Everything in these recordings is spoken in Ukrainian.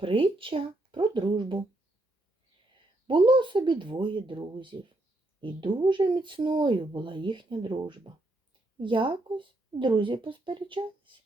Притча про дружбу. Було собі двоє друзів, і дуже міцною була їхня дружба. Якось друзі посперечались,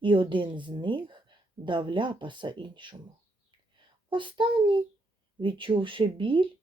і один з них дав ляпаса іншому. Останній, відчувши біль,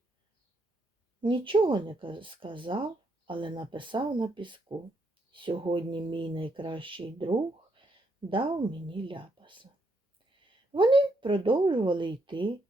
нічого не сказав, але написав на піску. Сьогодні мій найкращий друг дав мені ляпаса. Вони продовжували йти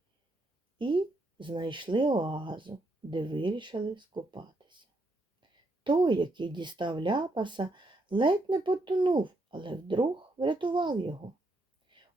і знайшли оазу, де вирішили скупатися. Той, який дістав ляпаса, ледь не потонув, але вдруг врятував його.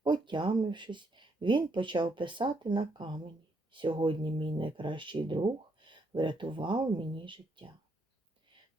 Отямившись, він почав писати на камені. Сьогодні мій найкращий друг врятував мені життя.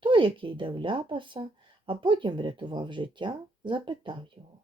Той, який дав ляпаса, а потім врятував життя, запитав його.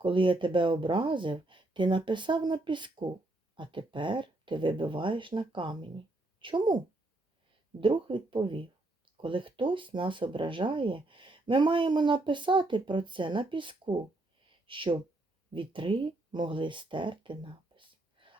Коли я тебе образив, ти написав на піску, а тепер ти вибиваєш на камені. Чому? Друг відповів, коли хтось нас ображає, ми маємо написати про це на піску, щоб вітри могли стерти напис.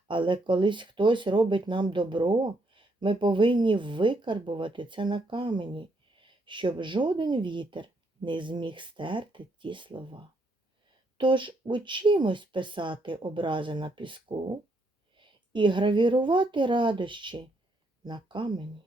Але колись хтось робить нам добро, ми повинні викарбувати це на камені, щоб жоден вітер не зміг стерти ті слова. Тож учимось писати образи на піску і гравірувати радощі на камені.